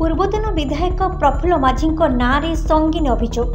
ପୂର୍ବତନ ବିଧାୟକ ପ୍ରଫୁଲ୍ଲ ମାଝୀଙ୍କ ନାଁରେ ସଙ୍ଗୀନ ଅଭିଯୋଗ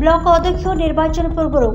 ବ୍ଲକ ଅଧ୍ୟକ୍ଷ ନିର୍ବାଚନ ପୂର୍ବରୁ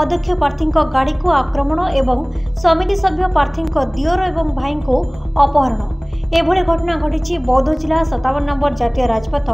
ଅଧ୍ୟକ୍ଷ ପ୍ରାର୍ଥୀଙ୍କ ଗାଡ଼ିକୁ ଆକ୍ରମଣ ଏବଂ ସମିତି ସଭ୍ୟ ପ୍ରାର୍ଥୀଙ୍କ ଦିଅର ଏବଂ ଭାଇଙ୍କୁ ଅପହରଣ ଏଭଳି ଘଟଣା ଘଟିଛି ବୌଦ୍ଧ ଜିଲ୍ଲା ସତାବନ ନମ୍ବର ଜାତୀୟ ରାଜପଥ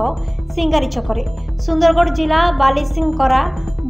ସିଙ୍ଗାରୀ ଛକରେ ସୁନ୍ଦରଗଡ଼ ଜିଲ୍ଲା ବାଲିସିଂକରା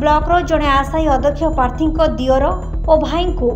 ବ୍ଲକର ଜଣେ ଆଶାୟୀ ଅଧ୍ୟକ୍ଷ ପ୍ରାର୍ଥୀଙ୍କ ଦିଅର ଓ ଭାଇଙ୍କୁ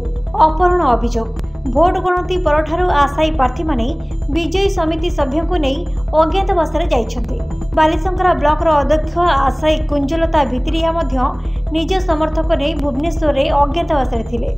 ଅପହରଣ ଅଭିଯୋଗ ଭୋଟ ଗଣତି ପରଠାରୁ ଆଶାୟୀ ପ୍ରାର୍ଥୀମାନେ ବିଜୟୀ ସମିତି ସଭ୍ୟଙ୍କୁ ନେଇ ଅଜ୍ଞାତବାସରେ ଯାଇଛନ୍ତି ବାଲିଶଙ୍କରା ବ୍ଲକର ଅଧ୍ୟକ୍ଷ ଆଶାୟୀ କୁଞ୍ଜଲତା ଭିତିରିଆ ମଧ୍ୟ ନିଜ ସମର୍ଥକ ନେଇ ଭୁବନେଶ୍ୱରରେ ଅଜ୍ଞାତବାସରେ ଥିଲେ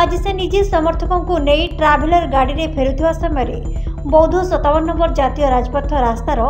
ଆଜି ସେ ନିଜେ ସମର୍ଥକଙ୍କୁ ନେଇ ଟ୍ରାଭେଲର ଗାଡ଼ିରେ ଫେରୁଥିବା ସମୟରେ ବୌଦ୍ଧ ସତାବନ ନମ୍ବର ଜାତୀୟ ରାଜପଥ ରାସ୍ତାର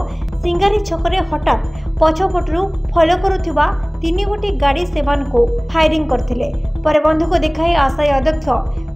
ସିଙ୍ଗାରୀ ଛକରେ ହଠାତ୍ ପଛପଟରୁ ଫଲୋ କରୁଥିବା ତିନି ଗୋଟି ଗାଡ଼ି ସେମାନଙ୍କୁ ଫାଇରିଂ କରିଥିଲେ ପରେ ବନ୍ଧୁକ ଦେଖାଇ ଆଶାୟୀ ଅଧ୍ୟକ୍ଷ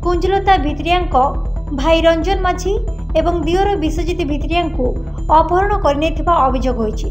কুঞ্জলতা ভিতরিয়াঙ্ক ভাই রঞ্জন মাঝি এবং দিওর বিশ্বজিৎ ভিতরিয়াঙ্কু অপহরণ করে নেওয়া অভিযোগ হয়েছে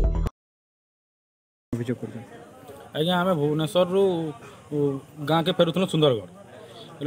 আজ্ঞা আমি ভুবনেশ্বর গাঁকে ফেরুল সুন্দরগড়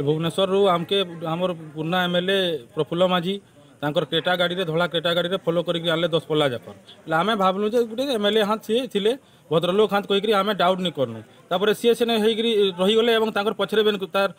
ভুবনেশ্বর আমকে আমার পুরনা এমএলএ প্রফুল্ল মাঝি ତାଙ୍କର କ୍ରେଟା ଗାଡ଼ିରେ ଧଳା କ୍ରେଟା ଗାଡ଼ିରେ ଫଲୋ କରିକି ଆଣିଲେ ଦଶ ପଲ୍ଲା ଯାକର ହେଲେ ଆମେ ଭାବିଲୁ ଯେ ଗୋଟେ ଏମ୍ ଏଲ୍ ଏ ହାତ ସିଏ ଥିଲେ ଭଦ୍ରଲୋକ ହାତ କହିକିରି ଆମେ ଡାଉଟ୍ ନି କରନୁ ତାପରେ ସିଏ ସେନେ ହେଇକିରି ରହିଗଲେ ଏବଂ ତାଙ୍କର ପଛରେ ବେନ୍ ତାର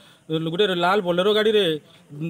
ଗୋଟେ ଲାଲ ବୋଲେରୋ ଗାଡ଼ିରେ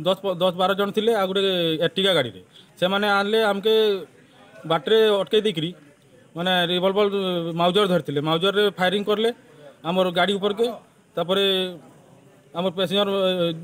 ଦଶ ଦଶ ବାର ଜଣ ଥିଲେ ଆଉ ଗୋଟେ ଏର୍ଟିଗା ଗାଡ଼ିରେ ସେମାନେ ଆଣିଲେ ଆମକେ ବାଟରେ ଅଟକେଇ ଦେଇକିରି ମାନେ ରିଭଲଭର ମାଉଜର ଧରିଥିଲେ ମାଉଜରରେ ଫାୟାରିଂ କଲେ ଆମର ଗାଡ଼ି ଉପରକେ ତାପରେ ଆମର ପ୍ୟାସେଞ୍ଜର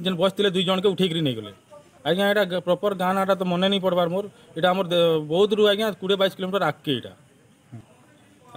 ଯେନ୍ ବସ୍ ଥିଲେ ଦୁଇ ଜଣକେ ଉଠେଇକିରି ନେଇଗଲେ ଆଜ୍ଞା ଏଇଟା ପ୍ରପର ଗାଁ ନାଁଟା ତ ମନେ ନେଇ ପଡ଼ବାର ମୋର ଏଇଟା ଆମର ବୌଦ୍ଧରୁ ଆଜ୍ଞା କୋଡ଼ିଏ ବାଇଶ କିଲୋମିଟର ଆଗକେ ଏଇଟା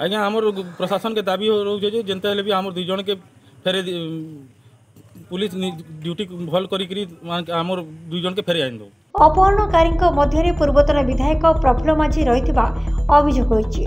ଆଜ୍ଞା ଆମର ପ୍ରଶାସନକେ ଦାବି ରହୁଛେ ଯେ ଯେନ୍ତା ହେଲେ ବି ଆମର ଦୁଇ ଜଣକେ ଫେରେ পুলিশ ডিউটি ভাল করি আমার দুইজনকে ফেরাই আনি দেব অপহরণকারী মধ্যে পূর্বতন বিধায়ক প্রফুল্ল মাঝি রয়েছে অভিযোগ হয়েছে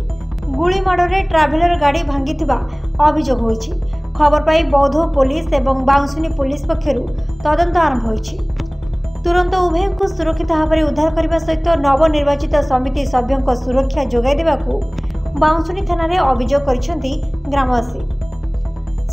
গুড়িমাড়ে ট্রাভেলর গাড়ি ভাঙ্গি অভিযোগ হয়েছে খবর পাই বৌদ্ধ পুলিশ এবং বাউসুনি পুলিশ পক্ষ তদন্ত আরম্ভ হয়েছে ତୁରନ୍ତ ଉଭୟଙ୍କୁ ସୁରକ୍ଷିତ ଭାବରେ ଉଦ୍ଧାର କରିବା ସହିତ ନବନିର୍ବାଚିତ ସମିତି ସଭ୍ୟଙ୍କ ସୁରକ୍ଷା ଯୋଗାଇ ଦେବାକୁ ବାଉଁଶୁଣୀ ଥାନାରେ ଅଭିଯୋଗ କରିଛନ୍ତି ଗ୍ରାମବାସୀ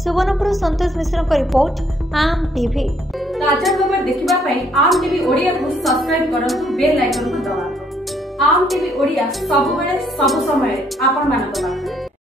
ସୁବର୍ଣ୍ଣପୁର ସନ୍ତୋଷ ମିଶ୍ରଙ୍କ ରିପୋର୍ଟ ଆମ ଟିଭି ତାଜା ଖବର ଦେଖିବା ପାଇଁ ଆମ ଟିଭି ଓଡ଼ିଆକୁ ସବସ୍କ୍ରାଇବ କରନ୍ତୁ ବେଲ୍ ଆଇକନକୁ ଦବାନ୍ତୁ ଆମ ଟିଭି ଓଡ଼ିଆ ସବୁବେଳେ ସବୁ ସମୟରେ ଆପଣମାନଙ୍କ ପାଖରେ